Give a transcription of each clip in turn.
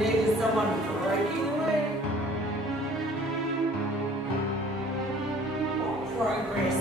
needed someone breaking away. What progress?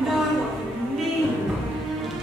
No, what you mean?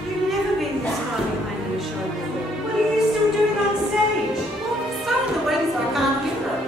You've never been this far behind in a show before. What are you still doing on stage? Well, I'm the wedding so I can't hear her.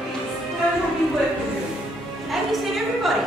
Don't have you work with her. Have you seen everybody?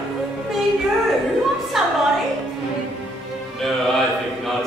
Me, you. I'm somebody. No, I think not.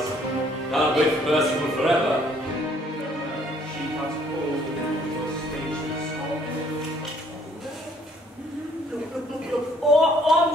Can't wait for Percival forever.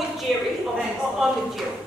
With Gerry. Or, Thanks. or I'm with Gerry.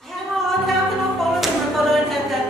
How, how can I follow them if I don't have that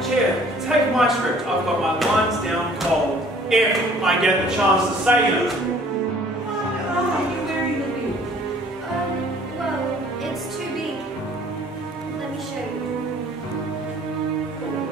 page? Chair, take my script. I've got my lines down cold. If I get the chance to say them. Oh, you're wearing the wig. Um, well, it's too big. Let me show you.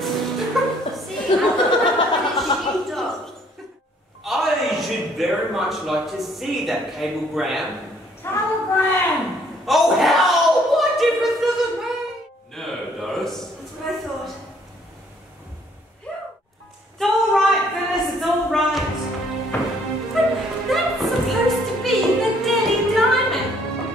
See, I look like a sheepdog. I should very much like to see that cablegram. Telegram. Oh hell!